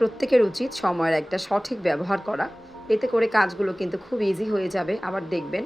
প্রত্যেকের উচিত সময়ের একটা সঠিক ব্যবহার করা। এতে করে কাজগুলো কিন্তু খুব ইজি হয়ে যাবে। আবার দেখবেন,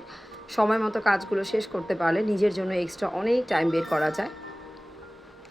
সময় মতো কাজগুলো শেষ করতে পারলে নিজের জন্য এক্সট্রা অনেক টাইম বের করা যায়।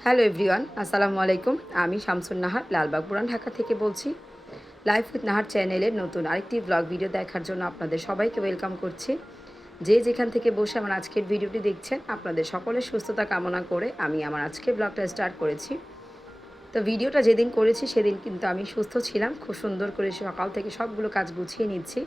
হ্যালো এভরিওয়ান আসসালামু আলাইকুম। আমি শামসুন নাহার, লালবাগ পুরান ঢাকা থেকে বলছি। লাইফ উইথ নাহার চ্যানেলের নতুন আরেকটি ব্লগ ভিডিও দেখার জন্য আপনাদের সবাইকে ওয়েলকাম করছি। যে যেখান থেকে বসে আমার আজকের ভিডিওটি দেখছেন, আপনাদের সকলের সুস্থতা কামনা করে আমি আমার আজকের ব্লগটা স্টার্ট করেছি। তো ভিডিওটা যেদিন করেছি সেদিন কিন্তু আমি সুস্থ ছিলাম, খুব সুন্দর করে সকাল থেকে সবগুলো কাজ গুছিয়ে নিচ্ছি।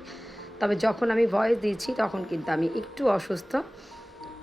তবে যখন আমি ভয়েস দিচ্ছি তখন কিন্তু আমি একটু অসুস্থ।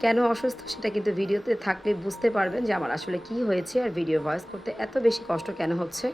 কেন অসুস্থ সেটা কিন্তু ভিডিওতে থাকলে বুঝতে পারবেন যে আমার আসলে কি হয়েছে আর ভিডিও ভয়েস করতে এত বেশি কষ্ট কেন হচ্ছে।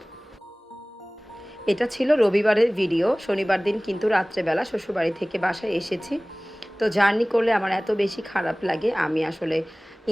এটা ছিল রবিবারের ভিডিও শনিবার দিন কিন্তু রাত্রেবেলা শ্বশুরবাড়ি থেকে বাসায় এসেছি। তো জার্নি করলে আমার এত বেশি খারাপ লাগে, আমি আসলে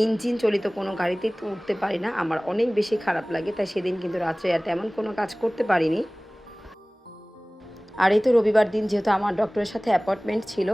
ইঞ্জিন চলিত কোনো গাড়িতেই তো উঠতে পারি না, আমার অনেক বেশি খারাপ লাগে, তাই সেদিন কিন্তু রাত্রে আর তেমন কোনো কাজ করতে পারিনি। আর এই তো রবিবার দিন, যেহেতু আমার ডক্টরের সাথে অ্যাপয়েন্টমেন্ট ছিল,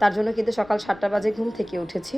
তার জন্য কিন্তু সকাল সাতটা বাজে ঘুম থেকে উঠেছি।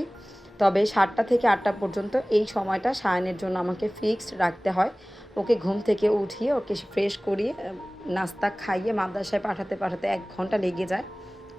তবে সাতটা থেকে আটটা পর্যন্ত এই সময়টা সায়নের জন্য আমাকে ফিক্সড রাখতে হয়। ওকে ঘুম থেকে উঠিয়ে ওকে ফ্রেশ করিয়ে নাস্তা খাইয়ে মাদ্রাসায় পাঠাতে পাঠাতে এক ঘণ্টা লেগে যায়।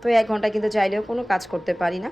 তো এক ঘণ্টা কিন্তু চাইলেও কোনো কাজ করতে পারি না।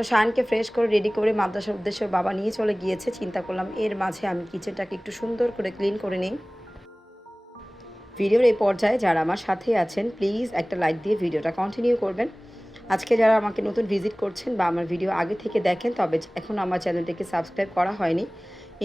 তো শায়নকে ফ্রেশ করে রেডি করে মাদ্রাসার উদ্দেশ্যে বাবা নিয়ে চলে গিয়েছে। চিন্তা করলাম, এর মাঝে আমি কিচেনটাকে একটু সুন্দর করে ক্লিন করে নিই। ভিডিওর এই পর্যায়ে যারা আমার সাথে আছেন প্লিজ একটা লাইক দিয়ে ভিডিওটা কন্টিনিউ করবেন। আজকে যারা আমাকে নতুন ভিজিট করছেন বা আমার ভিডিও আগে থেকে দেখেন, তবে এখন আমার চ্যানেলটিকে সাবস্ক্রাইব করা হয়নি।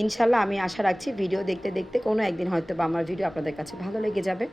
ইনশাল্লাহ আমি আশা রাখছি ভিডিও দেখতে দেখতে কোনো একদিন হয়তো বা আমার ভিডিও আপনাদের কাছে ভালো লেগে যাবে।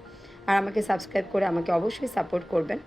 আর আমাকে সাবস্ক্রাইব করে আমাকে অবশ্যই সাপোর্ট করবেন।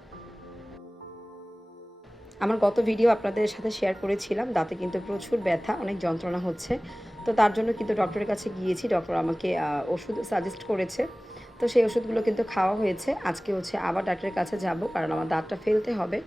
আমার গত ভিডিও আপনাদের সাথে শেয়ার করেছিলাম, দাঁতে কিন্তু প্রচুর ব্যথা, অনেক যন্ত্রণা হচ্ছে। তো তার জন্য কিন্তু ডক্টরের কাছে গিয়েছি ডক্টর আমাকে ওষুধ সাজেস্ট করেছে। তো সেই ওষুধগুলো কিন্তু খাওয়া হয়েছে। আজকে হচ্ছে আবার ডাক্তারের কাছে যাব, কারণ আমার দাঁতটা ফেলতে হবে।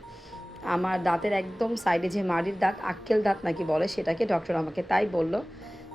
আমার দাঁতের একদম সাইডে যে মাড়ির দাঁত, আক্কেল দাঁত নাকি বলে সেটাকে ডক্টর আমাকে তাই বলল।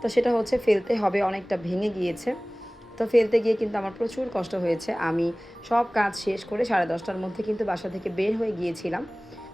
তো সেটা হচ্ছে ফেলতে হবে, অনেকটা ভেঙে গিয়েছে। তো ফেলতে গিয়ে কিন্তু আমার প্রচুর কষ্ট হয়েছে। আমি সব কাজ শেষ করে সাড়ে দশটার মধ্যে কিন্তু বাসা থেকে বের হয়ে গিয়েছিলাম।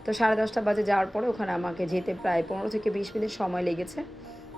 তো সাড়ে দশটা বাজে যাওয়ার পরে ওখানে আমাকে যেতে প্রায় পনেরো থেকে বিশ মিনিট সময় লেগেছে।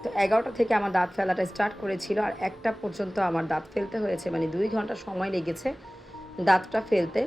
তো এগারোটা থেকে আমার দাঁত ফেলাটা স্টার্ট করেছিল আর একটা পর্যন্ত আমার দাঁত ফেলতে হয়েছে মানে দুই ঘণ্টা সময় লেগেছে দাঁতটা ফেলতে।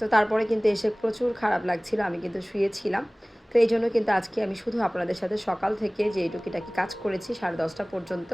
তো তারপরে কিন্তু এসে প্রচুর খারাপ লাগছিল, আমি কিন্তু শুয়েছিলাম। তো এই জন্য কিন্তু আজকে আমি শুধু আপনাদের সাথে সকাল থেকে যে টুকিটাকি কাজ করেছি সাড়ে দশটা পর্যন্ত,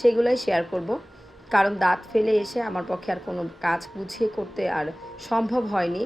সেগুলোই শেয়ার করব। কারণ দাঁত ফেলে এসে আমার পক্ষে আর কোনো কাজ গুছিয়ে করতে আর সম্ভব হয়নি।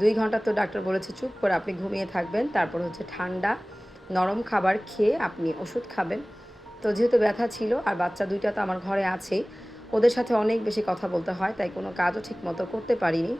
দুই ঘণ্টা তো ডাক্তার বলেছে চুপ করে আপনি ঘুমিয়ে থাকবেন। তারপর হচ্ছে ঠান্ডা, নরম খাবার খেয়ে আপনি ওষুধ খাবেন। তো যেহেতু ব্যথা ছিল, আর বাচ্চা দুইটা তো আমার ঘরে আছেই, ওদের সাথে অনেক বেশি কথা বলতে হয়, তাই কোনো কাজও ঠিক মতো করতে পারিনি।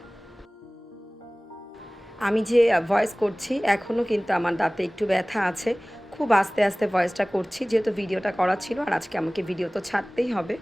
আমি যে ভয়েস করছি এখনও কিন্তু আমার দাঁতে একটু ব্যথা আছে। খুব আস্তে আস্তে ভয়েসটা করছি, যেহেতু ভিডিওটা করা ছিল, আর আজকে আমাকে ভিডিও তো ছাড়তেই হবে।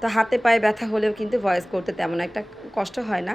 তো হাতে পায়ে ব্যথা হলেও কিন্তু ভয়েস করতে তেমন একটা কষ্ট হয় না।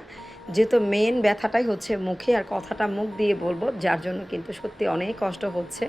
যেহেতু মেন ব্যথাটাই হচ্ছে মুখে আর কথাটা মুখ দিয়ে বলব, যার জন্য কিন্তু সত্যি অনেক কষ্ট হচ্ছে।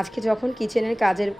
আজকে যখন কিচেনের কাজের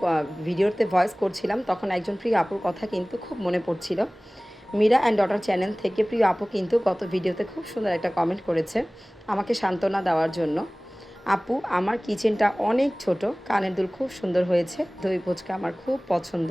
ভিডিওতে ভয়েস করছিলাম, তখন একজন প্রিয় আপুর কথা কিন্তু খুব মনে পড়ছিল। মীরা অ্যান্ড ডটার চ্যানেল থেকে প্রিয় আপু কিন্তু গত ভিডিওতে খুব সুন্দর একটা কমেন্ট করেছে, আমাকে সান্ত্বনা দেওয়ার জন্য। আপু, আমার কিচেনটা অনেক ছোট, কানের দুল খুব সুন্দর হয়েছে, দই ফুচকা আমার খুব পছন্দ।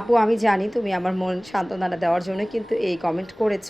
আপু, আমি জানি তুমি আমার মন সান্ত্বনাটা দেওয়ার জন্য কিন্তু এই কমেন্ট করেছ।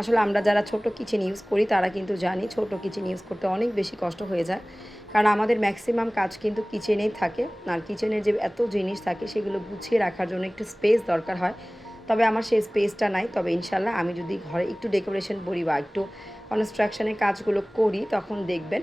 আসলে আমরা যারা ছোট কিচেন ইউজ করি, তারা কিন্তু জানি ছোট কিচেন ইউজ করতে অনেক বেশি কষ্ট হয়ে যায়। কারণ আমাদের ম্যাক্সিমাম কাজ কিন্তু কিচেনেই থাকে। আর কিচেনের যে এত জিনিস থাকে, সেগুলো গুছিয়ে রাখার জন্য একটু স্পেস দরকার হয়। তবে আমার সেই স্পেসটা নাই। তবে ইনশাল্লাহ আমি যদি ঘরে একটু ডেকোরেশন করি বা একটু কনস্ট্রাকশনের কাজগুলো করি, তখন দেখবেন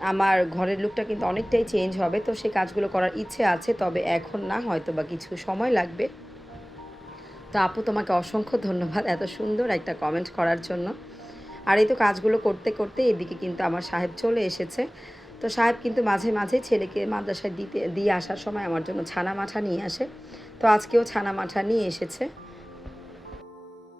আমার ঘরের লুকটা কিন্তু অনেকটাই চেঞ্জ হবে, তো সেই কাজগুলো করার ইচ্ছে আছে, তবে এখন না হয়তো বা কিছু সময় লাগবে। তো আপু, তোমাকে অসংখ্য ধন্যবাদ এত সুন্দর একটা কমেন্ট করার জন্য। আর এই তো কাজগুলো করতে করতে এদিকে কিন্তু আমার সাহেব চলে এসেছে। তো সাহেব কিন্তু মাঝে মাঝে ছেলেকে মাদ্রাসায় দিতে, দিয়ে আসার সময় আমার জন্য ছানা মাঠা নিয়ে আসে। তো আজকেও ছানা মাঠা নিয়ে এসেছে।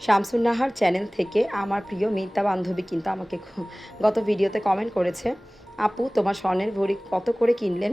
শামসুন্নাহার চ্যানেল থেকে আমার প্রিয় মিতা বান্ধবী কিন্তু আমাকে গত ভিডিওতে কমেন্ট করেছে, আপু, তোমার স্বর্ণের ভরি কত করে কিনলেন?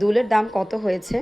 দুলের দাম কত হয়েছে?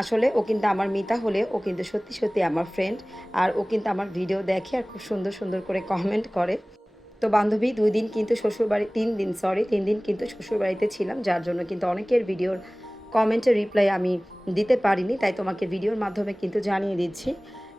আসলে ও কিন্তু আমার মিতা হলে ও কিন্তু সত্যি সত্যি আমার ফ্রেন্ড আর ও কিন্তু আমার ভিডিও দেখে আর খুব সুন্দর সুন্দর করে কমেন্ট করে। তো বান্ধবী, দুই দিন কিন্তু শ্বশুরবাড়ি, তিন দিন সরি তিন দিন কিন্তু শ্বশুরবাড়িতে ছিলাম, যার জন্য কিন্তু অনেকের ভিডিওর কমেন্টের রিপ্লাই আমি দিতে পারিনি, তাই তোমাকে ভিডিওর মাধ্যমে কিন্তু জানিয়ে দিচ্ছি।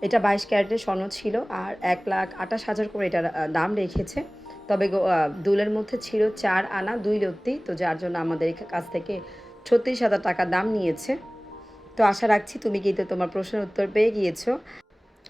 এটা বাইশ ক্যারেটের স্বর্ণ ছিল আর এক লাখ আঠাশ হাজার করে এটার দাম রেখেছে। তবে দুলের মধ্যে ছিল চার আনা দুই লত্তি তো যার জন্য আমাদের কাছ থেকে ছত্রিশ হাজার টাকা দাম নিয়েছে। তো আশা রাখছি তুমি কিন্তু তোমার প্রশ্নের উত্তর পেয়ে গিয়েছো।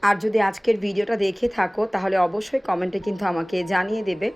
আর যদি আজকের ভিডিওটা দেখে থাকো তাহলে অবশ্যই কমেন্টে কিন্তু আমাকে জানিয়ে দেবে।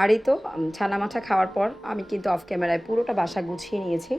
আর এই তো উম, ছানা মাঠা খাওয়ার পর আমি কিন্তু অফ ক্যামেরায় পুরোটা বাসা গুছিয়ে নিয়েছি।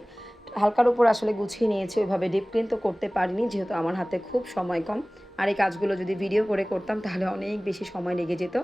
হালকার উপর আসলে গুছিয়ে নিয়েছি, ওইভাবে ডিপ ক্লিন তো করতে পারিনি, যেহেতু আমার হাতে খুব সময় কম। আর এই কাজগুলো যদি ভিডিও করে করতাম, তাহলে অনেক বেশি সময় লেগে যেত।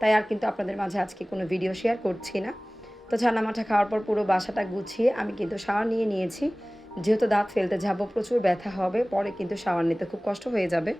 তাই আর কিন্তু আপনাদের মাঝে আজকে কোনো ভিডিও শেয়ার করছি না। তো ছানা মাঠা খাওয়ার পর পুরো বাসাটা গুছিয়ে আমি কিন্তু শাওয়ার নিয়ে নিয়েছি। যেহেতু দাঁত ফেলতে যাব, প্রচুর ব্যথা হবে, পরে কিন্তু শাওয়ার নিতে খুব কষ্ট হয়ে যাবে।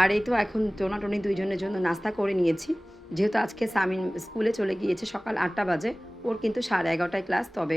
আর এই তো এখন টোনাটনি দুইজনের জন্য নাস্তা করে নিয়েছি। যেহেতু আজকে সামিন স্কুলে চলে গিয়েছে সকাল আটটা বাজে, ওর কিন্তু সাড়ে এগারোটায় ক্লাস, তবে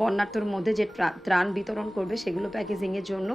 বন্যার্থর মধ্যে যে ত্রাণ বিতরণ করবে সেগুলো প্যাকেজিংয়ের জন্য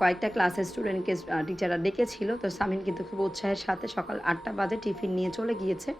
কয়েকটা ক্লাসের স্টুডেন্টকে টিচাররা ডেকেছিল। তো সামিন কিন্তু খুব উৎসাহের সাথে সকাল আটটা বাজে টিফিন নিয়ে চলে গিয়েছে।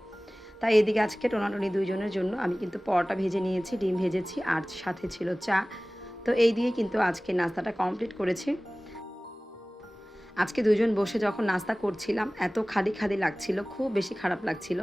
তাই এদিকে আজকে টোনাটনি দুইজনের জন্য আমি কিন্তু পরোটা ভেজে নিয়েছি, ডিম ভেজেছি আর সাথে ছিল চা। তো এই দিয়ে কিন্তু আজকে নাস্তাটা কমপ্লিট করেছি। আজকে দুজন বসে যখন নাস্তা করছিলাম, এত খালি খাদি লাগছিল, খুব বেশি খারাপ লাগছিল।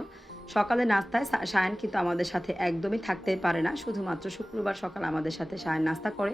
সকালে নাস্তায় সায়ন কিন্তু আমাদের সাথে একদমই থাকতে পারে না। শুধুমাত্র শুক্রবার সকাল আমাদের সাথে সায়ন নাস্তা করে।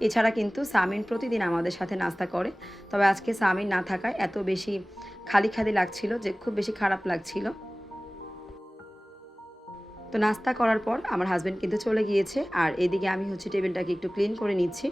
এছাড়া কিন্তু সামিন প্রতিদিন আমাদের সাথে নাস্তা করে। তবে আজকে সামিন না থাকায় এত বেশি খালি খালি লাগছিল যে, খুব বেশি খারাপ লাগছিল। তো নাস্তা করার পর আমার হাজব্যান্ড কিন্তু চলে গিয়েছে। আর এদিকে আমি হচ্ছে টেবিলটাকে একটু ক্লিন করে নিচ্ছি।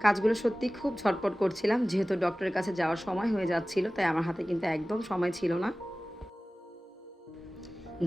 কাজগুলো সত্যি খুব ঝটপট করছিলাম। যেহেতু ডক্টরের কাছে যাওয়ার সময় হয়ে যাচ্ছিল, তাই আমার হাতে কিন্তু একদম সময় ছিল না।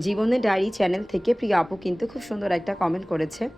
জীবনের ডায়েরি চ্যানেল থেকে প্রিয় আপু কিন্তু খুব সুন্দর একটা কমেন্ট করেছে।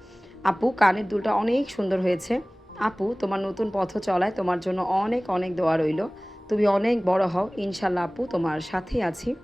আপু, কানের দুলটা অনেক সুন্দর হয়েছে। আপু, তোমার নতুন পথ চলায় তোমার জন্য অনেক অনেক দোয়া রইল। তুমি অনেক বড় হও। ইনশাল্লাহ আপু, তোমার সাথেই আছি।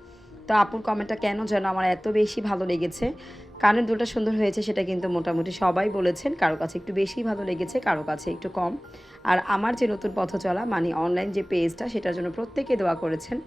তো আপুর কমেন্টটা কেন যেন আমার এত বেশি ভালো লেগেছে? কানের দুলটা সুন্দর হয়েছে সেটা কিন্তু মোটামুটি সবাই বলেছেন। কারও কাছে একটু বেশি ভালো লেগেছে, কারও কাছে একটু কম। আর আমার যে নতুন পথ চলা মানে অনলাইন যে পেজটা সেটার জন্য প্রত্যেকে দোয়া করেছেন।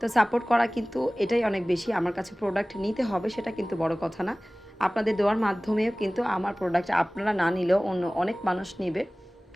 তো সাপোর্ট করা কিন্তু এটাই অনেক বেশি। আমার কাছে প্রোডাক্ট নিতে হবে সেটা কিন্তু বড় কথা না। আপনাদের দেওয়ার মাধ্যমেও কিন্তু আমার প্রোডাক্ট আপনারা না নিলেও অন্য অনেক মানুষ নেবে।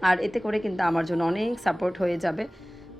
আর এতে করে কিন্তু আমার জন্য অনেক সাপোর্ট হয়ে যাবে।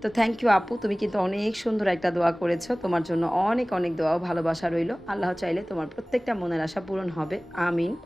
তো থ্যাংক ইউ আপু, তুমি কিন্তু অনেক সুন্দর একটা দোয়া করেছ। তোমার জন্য অনেক অনেক দোয়া ও ভালোবাসা রইল। আল্লাহ চাইলে তোমার প্রত্যেকটা মনের আশা পূরণ হবে। আমিন।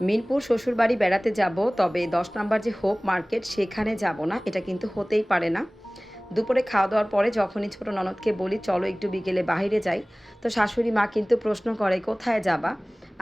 মিরপুর শ্বশুরবাড়ি বেড়াতে যাব, তবে দশ নম্বর যে হোপ মার্কেট, সেখানে যাব না। এটা কিন্তু হতেই পারে না। দুপুরে খাওয়া দাওয়ার পরে যখনই ছোট ননদকে বলি, চলো একটু বিকেলে বাইরে যাই। তো শাশুড়ি মা কিন্তু প্রশ্ন করে, কোথায় যাবা?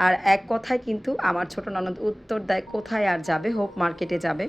আর এক কথায় কিন্তু আমার ছোট ননদ উত্তর দেয়, কোথায় আর যাবে? হোপ মার্কেটে যাবে।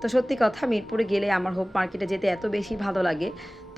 তো সত্যি কথা, মিরপুরে গেলে আমার হোপ মার্কেটে যেতে এত বেশি ভালো লাগে।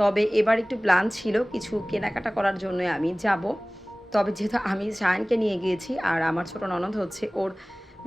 তবে এবার একটু প্ল্যান ছিল, কিছু কেনাকাটা করার জন্য আমি যাব। তবে যেহেতু আমি সায়নকে নিয়ে গিয়েছি আর আমার ছোট ননদ হচ্ছে ওর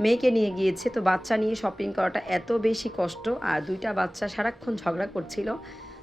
মেয়েকে নিয়ে গিয়েছে, তো বাচ্চা নিয়ে শপিং করাটা এত বেশি কষ্ট। আর দুইটা বাচ্চা সারাক্ষণ ঝগড়া করছিল।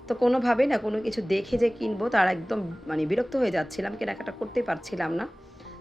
তো কোনোভাবেই না কোনো কিছু দেখে যে কিনবো তার একদম মানে বিরক্ত হয়ে যাচ্ছিলাম, কেনাকাটা করতে পারছিলাম না।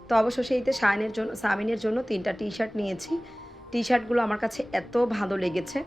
তো অবশ্য সেইতে সায়নের জন্য, সামিনের জন্য তিনটা টি শার্ট নিয়েছি। টি শার্টগুলো আমার কাছে এত ভালো লেগেছে।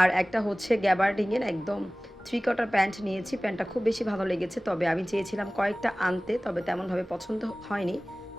আর একটা হচ্ছে গ্যাবার্ডিংয়ের একদম থ্রি কোয়ার্টার প্যান্ট নিয়েছি, প্যান্টটা খুব বেশি ভালো লেগেছে। তবে আমি চেয়েছিলাম কয়েকটা আনতে, তবে তেমনভাবে পছন্দ হয়নি,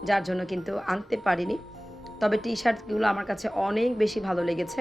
যার জন্য কিন্তু আনতে পারিনি। তবে টি শার্টগুলো আমার কাছে অনেক বেশি ভালো লেগেছে।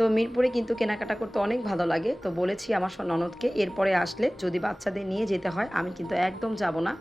তো মিরপুরে কিন্তু কেনাকাটা করতে অনেক ভালো লাগে। তো বলেছি আমার ননদকে, এরপরে আসলে যদি বাচ্চাদের নিয়ে যেতে হয়, আমি কিন্তু একদম যাব না।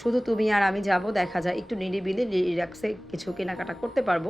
শুধু তুমি আর আমি যাব, দেখা যায় একটু নিরিবিলি রিল্যাক্সে কিছু কেনাকাটা করতে পারব।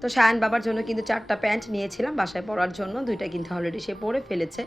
তো সায়ন বাবার জন্য কিন্তু চারটা প্যান্ট নিয়েছিলাম, বাসায় পরার জন্য। দুইটা কিন্তু অলরেডি সে পরে ফেলেছে।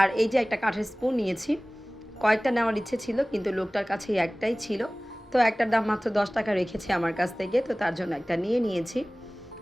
আর এই যে একটা কাঠের স্পুন নিয়েছি, কয়েকটা নেওয়ার ইচ্ছে ছিল, কিন্তু লোকটার কাছে একটাই ছিল। তো একটার দাম মাত্র দশ টাকা রেখেছে আমার কাছ থেকে, তো তার জন্য একটা নিয়ে নিয়েছি।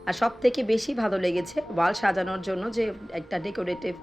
আর সব থেকে বেশি ভালো লেগেছে ওয়াল সাজানোর জন্য যে একটা ডেকোরেটিভ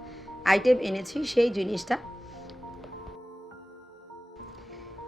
আইটেম এনেছি, সেই জিনিসটা।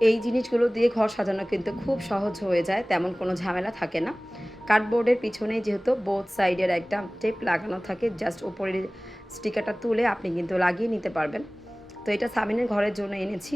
এই জিনিসগুলো দিয়ে ঘর সাজানো কিন্তু খুব সহজ হয়ে যায়, তেমন কোনো ঝামেলা থাকে না। কার্ডবোর্ডের পিছনে যেহেতু বোথ সাইডের একটা টেপ লাগানো থাকে জাস্ট উপরের স্টিকারটা তুলে আপনি কিন্তু লাগিয়ে নিতে পারবেন। তো এটা সামিনের ঘরের জন্য এনেছি।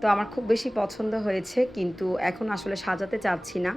তো আমার খুব বেশি পছন্দ হয়েছে, কিন্তু এখন আসলে সাজাতে চাচ্ছি না।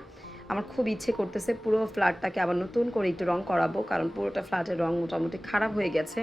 আমার খুব ইচ্ছে করতেছে পুরো ফ্ল্যাটটাকে আবার নতুন করে একটু রং করাবো, কারণ পুরোটা ফ্ল্যাটের রং মোটামুটি খারাপ হয়ে গেছে।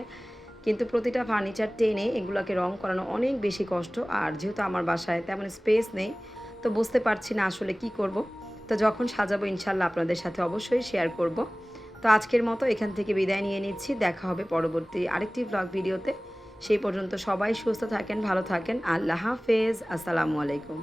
কিন্তু প্রতিটা ফার্নিচার টেনে এগুলোকে রং করানো অনেক বেশি কষ্ট, আর যেহেতু আমার বাসায় তেমন স্পেস নেই, তো বুঝতে পারছি না আসলে কি করব। তো যখন সাজাবো ইনশাল্লাহ আপনাদের সাথে অবশ্যই শেয়ার করব। তো আজকের মতো এখান থেকে বিদায় নিয়ে নিচ্ছি, দেখা হবে পরবর্তী আরেকটি ব্লগ ভিডিওতে। সেই পর্যন্ত সবাই সুস্থ থাকেন, ভালো থাকেন, আল্লাহ হাফেজ, আসসালামু আলাইকুম।